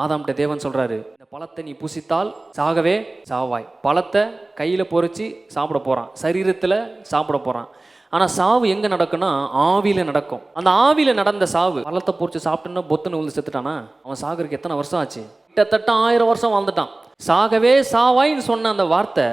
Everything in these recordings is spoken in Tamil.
ஆதாம்கிட்ட தேவன் சொல்கிறாரு இந்த பழத்தை நீ புசித்தால் சாகவே சாவாய். பழத்தை கையில் பொறிச்சு சாப்பிட போகிறான் சரீரத்தில் சாப்பிட போகிறான் ஆனால் சாவு எங்கே நடக்கும்னா ஆவியில் நடக்கும். அந்த ஆவியில் நடந்த சாவு பழத்தை பொறிச்சு சாப்பிட்டோன்னா பொத்துன்னு விழுந்து செத்துட்டானா? அவன் சாகுறதுக்கு எத்தனை வருஷம் ஆச்சு? கிட்டத்தட்ட ஆயிரம் வருஷம் வாழ்ந்துட்டான். சாகவே சாவாய்ன்னு சொன்ன அந்த வார்த்தை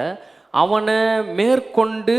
அவனை மேற்கொண்டு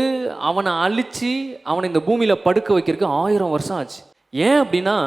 அவனை அழித்து அவனை இந்த பூமியில் படுக்க வைக்கிறதுக்கு ஆயிரம் வருஷம் ஆச்சு. ஏன் அப்படின்னா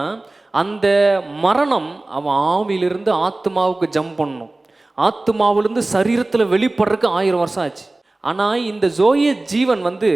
அந்த மரணம் அவன் ஆவியிலிருந்து ஆத்மாவுக்கு ஜம்ப் பண்ணணும். ஆத்மாவிலிருந்து சரீரத்தில் வெளிப்படுறதுக்கு ஆயிரம் வருஷம் ஆச்சு. ஆனால் இந்த ஜோய ஜீவன் வந்து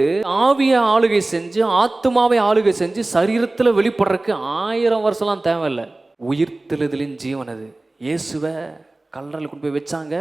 ஆவியை ஆளுகை செஞ்சு ஆத்மாவை ஆளுகை செஞ்சு சரீரத்தில் வெளிப்படுறதுக்கு ஆயிரம் வருஷம்லாம் தேவையில்லை. உயிர்த்தெழுதலின் ஜீவன் அது. இயேசுவை கல்லறையில் கொண்டு போய் வச்சாங்க.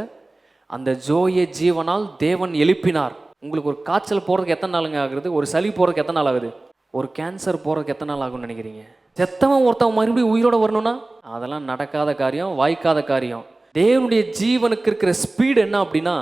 அந்த ஜோய ஜீவனால் தேவன் எழுப்பினார். உங்களுக்கு ஒரு காய்ச்சல் போகிறதுக்கு எத்தனை நாளுங்க ஆகுது ஒரு சளி போகிறதுக்கு எத்தனை நாள் ஆகுது? ஒரு கேன்சர் போகிறதுக்கு எத்தனை நாள் ஆகும்னு நினைக்கிறீங்க? செத்தவன் ஒருத்தவன் மறுபடியும் உயிரோட வரணும்னா? அதெல்லாம் நடக்காத காரியம் வாய்க்காத காரியம். தேவனுடைய ஜீவனுக்கு இருக்கிற ஸ்பீடு என்ன அப்படின்னா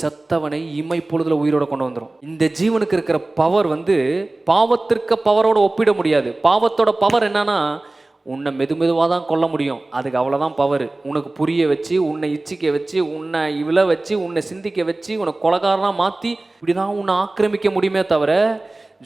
செத்தவனை இமை பொழுதுல உயிரோட கொண்டு வந்துடும் இந்த ஜீவனுக்கு இருக்கிற பவர் வந்து பாவத்திற்கு பவரோட ஒப்பிட முடியாது. பாவத்தோட பவர் என்னன்னா உன்னை மெது மெதுவாக தான் கொல்ல முடியும். அதுக்கு அவ்வளோதான் பவர் உனக்கு புரிய வச்சு உன்னை இச்சிக்க வச்சு உன்னை இவ்வளோ வச்சு உன்னை சிந்திக்க வச்சு உன்னை கொலகாரனாக மாற்றி இப்படி தான் உன்னை ஆக்கிரமிக்க முடியுமே தவிர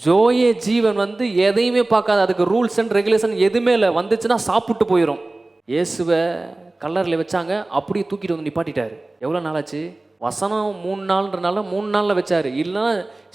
ஜோயே ஜீவன் வந்து எதையுமே பார்க்காது அதுக்கு ரூல்ஸ் அண்ட் ரெகுலேஷன் எதுவுமே இல்லை. வந்துச்சுன்னா சாப்பிட்டு போயிடும் இயேசுவை கல்லறையில் வச்சாங்க. அப்படியே தூக்கிட்டு வந்து நிப்பாட்டிட்டாரு. எவ்வளோ நாளாச்சு? வசனம் மூணு நாள்ன்றனால மூணு நாளில் வச்சாரு. இல்லைன்னா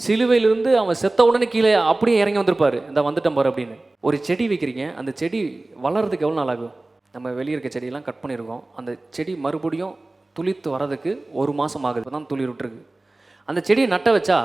சிலுவையிலிருந்து அவன் செத்த உடனே கீழே அப்படியே இறங்கி வந்திருப்பாரு. இந்த வந்துட்டேன் பாரு அப்படின்னு. ஒரு செடி வைக்கிறீங்க. அந்த செடி வளர்றதுக்கு எவ்வளோ நாள் ஆகும்? நம்ம வெளியே இருக்க செடியெல்லாம் கட் பண்ணியிருக்கோம். அந்த செடி மறுபடியும் துளித்து வர்றதுக்கு ஒரு மாதம் ஆகுது. தான் துளிர் விட்டுருக்கு அந்த செடியை நட்ட வச்சா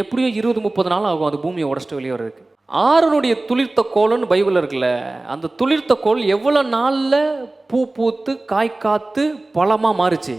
எப்படியோ இருபது முப்பது நாள் ஆகும் அந்த பூமியை உடச்சிட்டு வெளியே வர்றதுக்கு. ஆறனுடைய துளிர்த்த கோள்னு பைபிள் இருக்குல்ல அந்த துளிர்த்த கோல் எவ்வளோ நாளில் பூ பூத்து காய் காத்து பழமாக மாறுச்சு?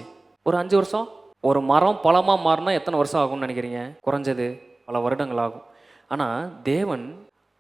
ஒரு அஞ்சு வருஷம்? ஒரு மரம் பழமாக மாறினா எத்தனை வருஷம் ஆகும்னு நினைக்கிறீங்க? குறைஞ்சது பல வருடங்கள் ஆகும். ஆனால் தேவன்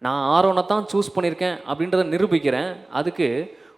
நான் ஆரோனை தான் சூஸ் பண்ணியிருக்கேன் அப்படின்றத நிரூபிக்கிறேன். அதுக்கு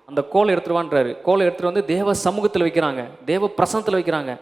அந்த கோலை எடுத்துருவான்றாரு கோலை எடுத்துகிட்டு வந்து தேவ சமூகத்தில் வைக்கிறாங்க. தேவ பிரசனத்தில் வைக்கிறாங்க.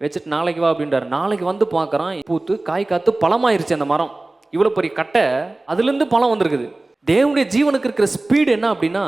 வச்சுட்டு நாளைக்கு வா அப்படின்றாரு. நாளைக்கு வந்து பார்க்குறான் பூத்து காய் காத்து பழமாயிருச்சு அந்த மரம். இவ்வளோ பெரிய கட்டை அதுலேருந்து பழம் வந்திருக்குது. தேவனுடைய ஜீவனுக்கு இருக்கிற ஸ்பீடு என்ன அப்படின்னா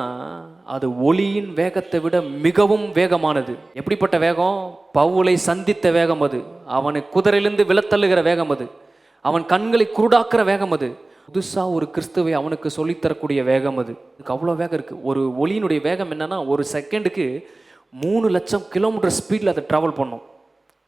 அது ஒளியின் வேகத்தை விட மிகவும் வேகமானது. எப்படிப்பட்ட வேகம்? பவுலை சந்தித்த வேகம் அது. அவனை குதிரையிலிருந்து விழத்தள்ளுகிற வேகம் அது. அவன் கண்களை குருடாக்குற வேகம் அது. புதுசாக ஒரு கிறிஸ்துவை அவனுக்கு சொல்லித்தரக்கூடிய வேகம் அது. இதுக்கு அவ்வளோ வேகம் இருக்குது ஒரு ஒளியினுடைய வேகம் என்னென்னா ஒரு செகண்டுக்கு மூணு லட்சம் கிலோமீட்டர் ஸ்பீடில் அதை ட்ராவல் பண்ணும்.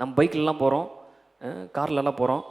நம்ம பைக்லலாம் போகிறோம் கார்லலாம் போகிறோம்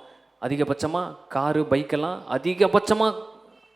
அதிகபட்சமாக காரு பைக்கெல்லாம் அதிகபட்சமாக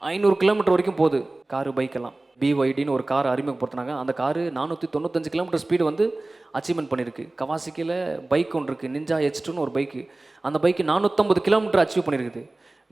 ஐநூறு கிலோமீட்டர் வரைக்கும் போகுது காரு பைக்கெல்லாம். பிஒய்டின்னு ஒரு கார் அறிமுகப்படுத்தினாங்க. அந்த காரு நானூற்றி தொண்ணூத்தஞ்சு கிலோமீட்டர் ஸ்பீடு வந்து அச்சீவ்மெண்ட் பண்ணியிருக்கு கவாசிக்கில் பைக் ஒன்று இருக்குது நிஞ்சா எச்டுன்னு ஒரு பைக்கு அந்த பைக்கு நானூற்றம்பது கிலோமீட்டர் அச்சீவ் பண்ணியிருக்குது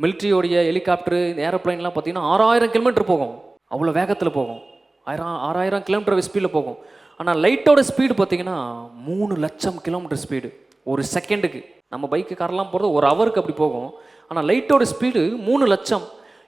மிலிட்ரியோடைய ஹெலிகாப்டரு ஏரோப்ளைன்லாம் பார்த்தீங்கன்னா ஆறாயிரம் கிலோமீட்டர் போகும். அவ்வளோ வேகத்தில் போகும். ஆயிரம் ஆறாயிரம் கிலோமீட்டர் ஸ்பீடில் போகும். ஆனால் லைட்டோட ஸ்பீடு பார்த்தீங்கன்னா மூணு லட்சம் கிலோமீட்டர் ஸ்பீடு ஒரு செகண்டுக்கு நம்ம பைக்கு கார்லாம் போகிறது ஒரு ஹவருக்கு அப்படி போகும். ஆனால் லைட்டோட ஸ்பீடு மூணு லட்சம்.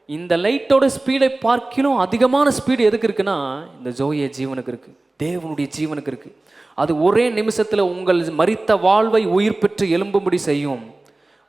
இந்த லைட்டோட ஸ்பீடை பார்க்கிலும் அதிகமான ஸ்பீடு எதுக்கு இருக்குன்னா இந்த ஜோய ஜீவனுக்கு இருக்குது தேவனுடைய ஜீவனுக்கு இருக்குது அது ஒரே நிமிஷத்தில் உங்கள் மறித்த வாழ்வை உயிர் பெற்று எலும்பும்படி செய்யும்.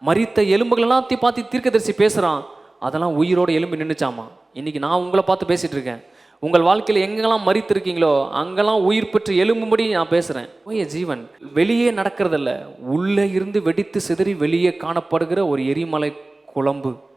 மறித்த எலும்புகள் எல்லாத்தையும் பார்த்து தீர்க்கதரிசி பேசுகிறான் அதெல்லாம் உயிரோட எலும்பு நின்றுச்சாமா இன்றைக்கி நான் உங்களை பார்த்து பேசிகிட்டு இருக்கேன். உங்கள் வாழ்க்கையில் எங்கெல்லாம் மறித்திருக்கீங்களோ அங்கெல்லாம் உயிர் பெற்று எழும்பும்படி நான் பேசுகிறேன் ஓய ஜீவன் வெளியே நடக்கிறதில்ல. உள்ளே இருந்து வெடித்து சிதறி வெளியே காணப்படுகிற ஒரு எரிமலை குழம்பு.